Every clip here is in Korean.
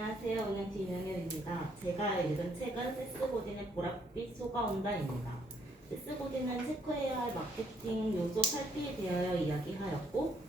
안녕하세요. 운영팀 윤영열입니다. 제가 읽은 책은 세스고딘의 보랏빛 소가온다입니다. 세스고딘은 체크해야 할 마케팅 요소 8P에 대하여 이야기하였고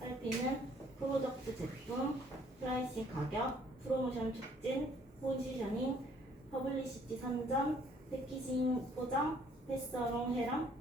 8P는 프로덕트 제품, 프라이싱 가격, 프로모션 촉진, 포지셔닝, 퍼블리시티 선전, 패키징 포장, 패스어롱 해랑,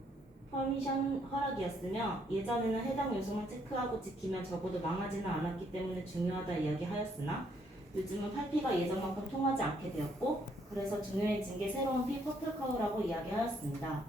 퍼미션 허락이었으며 예전에는 해당 요소만 체크하고 지키면 적어도 망하지는 않았기 때문에 중요하다 이야기하였으나 요즘은 8P가 예전만큼 통하지 않게 되었고 그래서 중요해진 게 새로운 P 퍼플카우라고 이야기하였습니다.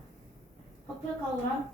퍼플카우란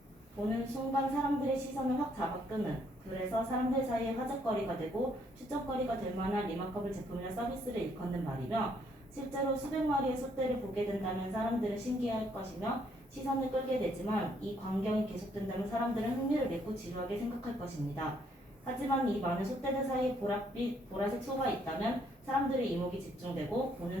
보는 순간 사람들의 시선을 확 잡아끄는 그래서 사람들 사이에 화제거리가 되고 추적거리가 될 만한 리마커블 제품이나 서비스를 일컫는 말이며 실제로 수백 마리의 소떼를 보게 된다면 사람들은 신기해할 것이며 시선을 끌게 되지만 이 광경이 계속된다면 사람들은 흥미를 맺고 지루하게 생각할 것입니다. 하지만 이 많은 소떼들 사이에 보랏빛, 보라색 소가 있다면 사람들의 이목이 집중되고 보는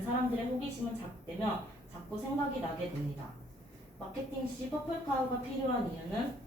사람들의 호기심은 작되며 자꾸 생각이 나게 됩니다. 마케팅 시 퍼플카우가 필요한 이유는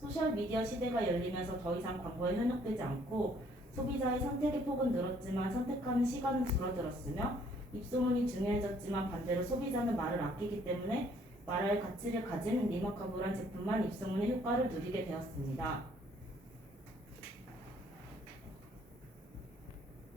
소셜미디어 시대가 열리면서 더 이상 광고에 현혹되지 않고 소비자의 선택의 폭은 늘었지만 선택하는 시간은 줄어들었으며 입소문이 중요해졌지만 반대로 소비자는 말을 아끼기 때문에 말할 가치를 가진 리마커블한 제품만 입소문의 효과를 누리게 되었습니다.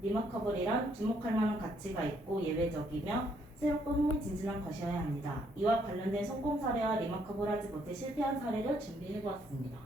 리마커블이란 주목할 만한 가치가 있고 예외적이며 새롭고 흥미진진한 것이어야 합니다. 이와 관련된 성공 사례와 리마커블하지 못해 실패한 사례를 준비해보았습니다.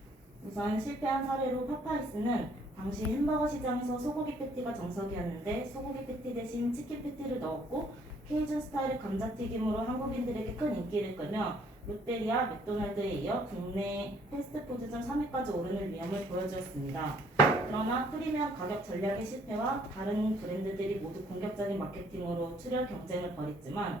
우선 실패한 사례로 파파이스는 당시 햄버거 시장에서 소고기 패티가 정석이었는데 소고기 패티 대신 치킨 패티를 넣었고 케이준 스타일의 감자튀김으로 한국인들에게 큰 인기를 끌며 롯데리아, 맥도날드에 이어 국내 패스트푸드점 3위까지 오르는 위험을 보여주었습니다. 그러나 프리미엄 가격 전략의 실패와 다른 브랜드들이 모두 공격적인 마케팅으로 출혈 경쟁을 벌였지만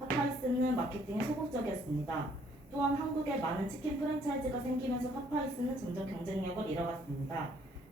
파파이스는 마케팅에 소극적이었습니다. 또한 한국에 많은 치킨 프랜차이즈가 생기면서 파파이스는 점점 경쟁력을 잃어갔습니다.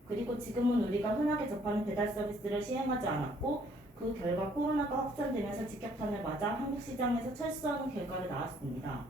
그리고 지금은 우리가 흔하게 접하는 배달 서비스를 시행하지 않았고 그 결과 코로나가 확산되면서 직격탄을 맞아 한국 시장에서 철수하는 결과를 낳았습니다.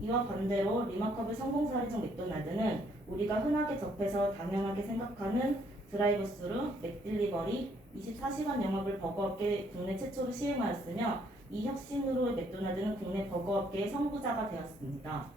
이와 반대로 리마커블 성공 사례 중 맥도날드는 우리가 흔하게 접해서 당연하게 생각하는 드라이브스루, 맥딜리버리, 24시간 영업을 버거업계 국내 최초로 시행하였으며 이 혁신으로 맥도날드는 국내 버거업계의 선구자가 되었습니다.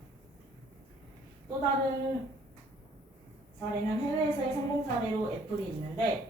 또 다른 사례는 해외에서의 성공 사례로 애플이 있는데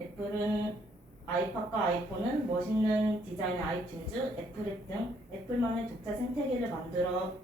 애플은 아이팟과 아이폰은 멋있는 디자인의 아이튠즈, 애플앱 등 애플만의 독자 생태계를 만들어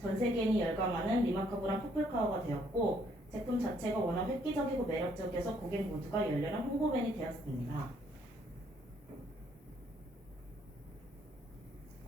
전 세계인이 열광하는 리마커블한 포플카우가 되었고 제품 자체가 워낙 획기적이고 매력적이어서 고객 모두가 열렬한 홍보맨이 되었습니다.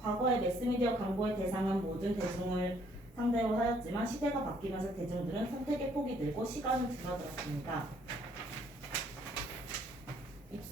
과거의 매스미디어 광고의 대상은 모든 대중을 상대로 하였지만 시대가 바뀌면서 대중들은 선택의 폭이 늘고 시간은 줄어들었습니다.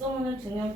입소문을 중요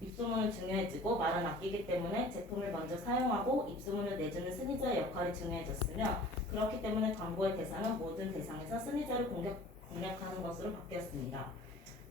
입소문은 중요해지고 말은 아끼기 때문에 제품을 먼저 사용하고 입소문을 내주는 스니저의 역할이 중요해졌으며 그렇기 때문에 광고의 대상은 모든 대상에서 스니저를 공격, 공략하는 것으로 바뀌었습니다.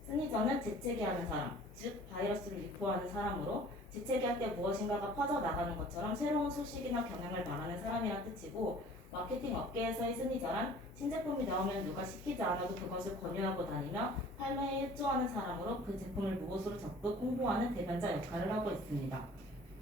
스니저는 재채기하는 사람, 즉 바이러스를 유포하는 사람으로 재채기할 때 무엇인가가 퍼져나가는 것처럼 새로운 소식이나 경향을 말하는 사람이란 뜻이고 마케팅 업계에서의 스니저란 신제품이 나오면 누가 시키지 않아도 그것을 권유하고 다니며 판매에 협조하는 사람으로 그 제품을 무엇으로 적극 홍보하는 대변자 역할을 하고 있습니다.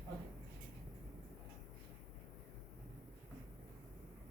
어,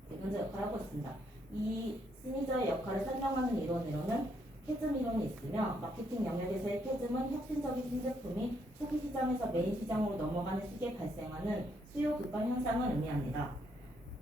대변자 역할을 하고 있습니다. 이 스니저의 역할을 설명하는 이론으로는 캐즘 이론이 있으며 마케팅 영역에서의 캐즘은 혁신적인 신제품이 초기 시장에서 메인 시장으로 넘어가는 시기에 발생하는 수요 급감 현상을 의미합니다.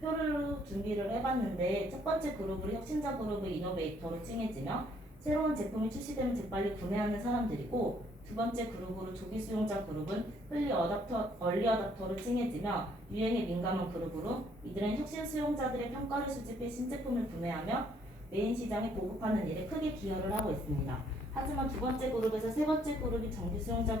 표를 준비를 해봤는데 첫 번째 그룹을 혁신자 그룹의 이노베이터로 칭해지며 새로운 제품이 출시되면 재빨리 구매하는 사람들이고 두 번째 그룹으로 조기 수용자 그룹은 흘리 어답터, 얼리 어답터로 칭해지며 유행에 민감한 그룹으로 이들은 혁신 수용자들의 평가를 수집해 신제품을 구매하며 메인 시장에 보급하는 일에 크게 기여를 하고 있습니다. 하지만 두 번째 그룹에서 세 번째 그룹이 정기 수용자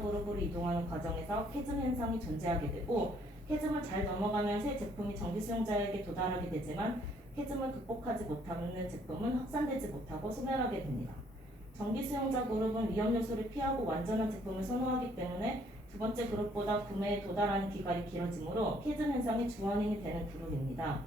그룹으로 이동하는 과정에서 캐즘 현상이 존재하게 되고 캐즘을 잘 넘어가면 새 제품이 정기 수용자에게 도달하게 되지만 캐즘을 극복하지 못하는 제품은 확산되지 못하고 소멸하게 됩니다. 정기 수용자 그룹은 위험 요소를 피하고 완전한 제품을 선호하기 때문에 두 번째 그룹보다 구매에 도달하는 기간이 길어지므로 캐즘 현상이 주원인이 되는 그룹입니다.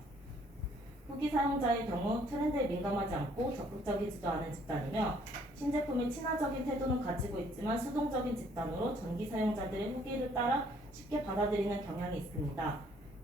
후기 사용자의 경우 트렌드에 민감하지 않고 적극적이지도 않은 집단이며 신제품에 친화적인 태도는 가지고 있지만 수동적인 집단으로 전기 사용자들의 후기를 따라 쉽게 받아들이는 경향이 있습니다.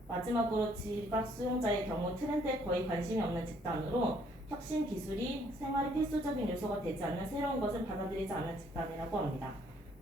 마지막으로 지각 수용자의 경우 트렌드에 거의 관심이 없는 집단으로 혁신 기술이 생활의 필수적인 요소가 되지 않는 새로운 것을 받아들이지 않는 집단이라고 합니다.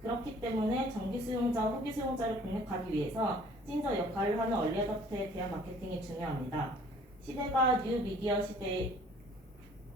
그렇기 때문에 정기 수용자와 후기 수용자를 공략하기 위해서 찐저 역할을 하는 얼리 어답터에 대한 마케팅이 중요합니다. 시대가 뉴 미디어 시대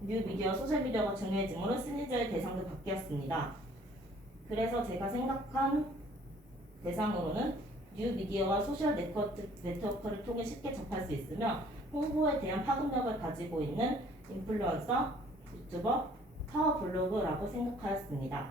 뉴 미디어 소셜 미디어가 중요해지므로 시니저의 대상도 바뀌었습니다. 그래서 제가 생각한 대상으로는 뉴 미디어와 소셜 네트워크, 네트워크를 통해 쉽게 접할 수 있으며 홍보에 대한 파급력을 가지고 있는 인플루언서, 유튜버, 파워 블로그라고 생각하였습니다.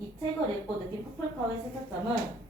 이 책을 읽고 느낀 퍼플카우의 세계점은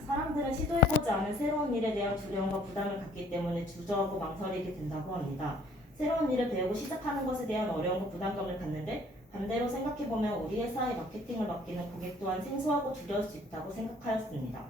사람들은 시도해보지 않은 새로운 일에 대한 두려움과 부담을 갖기 때문에 주저하고 망설이게 된다고 합니다. 새로운 일을 배우고 시작하는 것에 대한 어려움과 부담감을 갖는데 반대로 생각해보면 우리 회사의 마케팅을 맡기는 고객 또한 생소하고 두려울 수 있다고 생각하였습니다.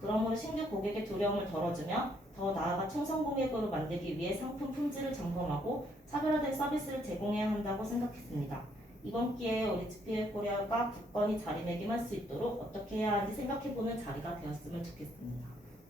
그러므로 신규 고객의 두려움을 덜어주며 더 나아가 충성 고객으로 만들기 위해 상품 품질을 점검하고 차별화된 서비스를 제공해야 한다고 생각했습니다. 이번 기회에 우리 GPL 코리아가 굳건히 자리매김할 수 있도록 어떻게 해야 하는지 생각해보는 자리가 되었으면 좋겠습니다.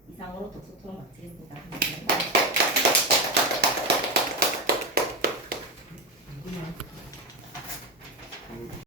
이상으로 독서 토론 마치겠습니다. 감사합니다.